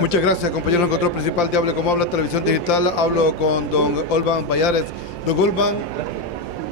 Muchas gracias, compañero del control principal de Hable como habla Televisión Digital. Hablo con don Olvan Payares. Don Olvan,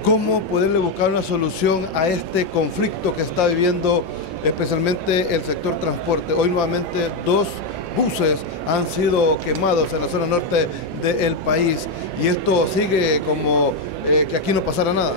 ¿cómo poderle buscar una solución a este conflicto que está viviendo especialmente el sector transporte? Hoy nuevamente dos buses han sido quemados en la zona norte del país y esto sigue como eh, que aquí no pasara nada.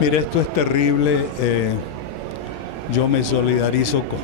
Mire, esto es terrible. Eh, yo me solidarizo con,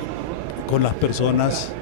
con las personas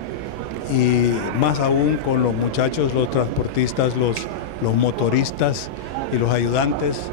y más aún con los muchachos, los transportistas, los, los motoristas y los ayudantes,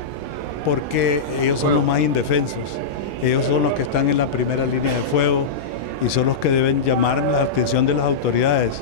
porque ellos son los más indefensos. Ellos son los que están en la primera línea de fuego y son los que deben llamar la atención de las autoridades.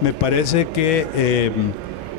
Me parece que, eh,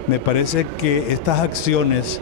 me parece que estas acciones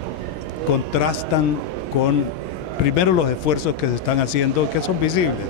contrastan con, primero, los esfuerzos que se están haciendo, que son visibles,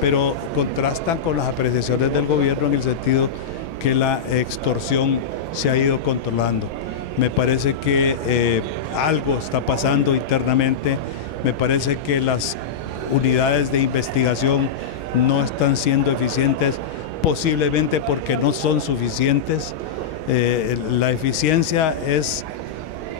pero contrastan con las apreciaciones del gobierno en el sentido que la extorsión se ha ido controlando. Me parece que eh, algo está pasando internamente, me parece que las unidades de investigación no están siendo eficientes, posiblemente porque no son suficientes. Eh, la eficiencia es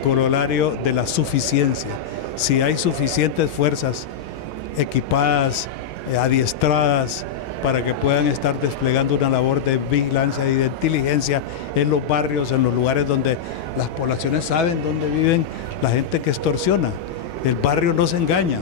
corolario de la suficiencia. Si hay suficientes fuerzas equipadas, eh, adiestradas, para que puedan estar desplegando una labor de vigilancia y de inteligencia en los barrios, en los lugares donde las poblaciones saben dónde viven la gente que extorsiona. El barrio no se engaña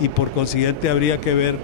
y por consiguiente habría que ver,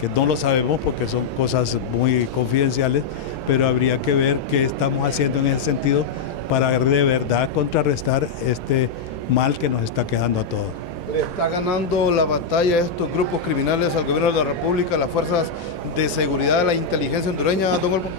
que no lo sabemos porque son cosas muy confidenciales, pero habría que ver qué estamos haciendo en ese sentido para de verdad contrarrestar este mal que nos está quejando a todos. ¿Está ganando la batalla estos grupos criminales al gobierno de la República, las fuerzas de seguridad, la inteligencia hondureña, don Olmo?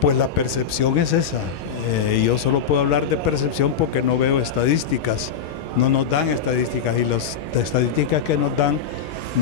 Pues la percepción es esa. Eh, yo solo puedo hablar de percepción porque no veo estadísticas. No nos dan estadísticas y las estadísticas que nos dan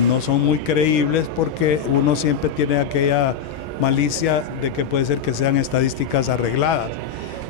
no son muy creíbles porque uno siempre tiene aquella malicia de que puede ser que sean estadísticas arregladas.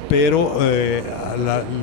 Pero eh,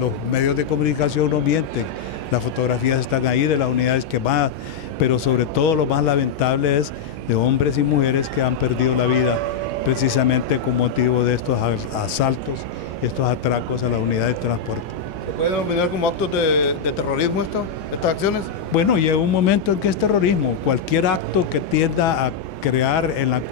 los medios de comunicación no mienten las fotografías están ahí de las unidades quemadas, pero sobre todo lo más lamentable es de hombres y mujeres que han perdido la vida precisamente con motivo de estos asaltos, estos atracos a las unidades de transporte. ¿Se puede denominar como actos de, terrorismo esto, estas acciones? Bueno, llega un momento en que es terrorismo. Cualquier acto que tienda a crear en la,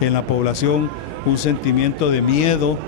en la población un sentimiento de miedo,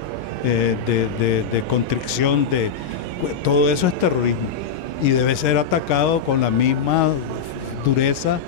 eh, de, de constricción, de, todo eso es terrorismo y debe ser atacado con la misma dureza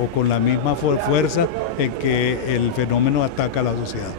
o con la misma fuerza en que el fenómeno ataca a la sociedad.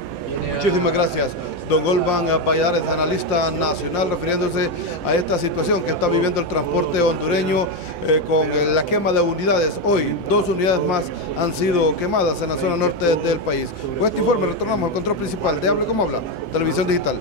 Muchísimas gracias. Don Golban Valladares, analista nacional, refiriéndose a esta situación que está viviendo el transporte hondureño eh, con la quema de unidades. Hoy, dos unidades más han sido quemadas en la zona norte del país. Con este informe retornamos al control principal de Hable como Habla, Televisión Digital.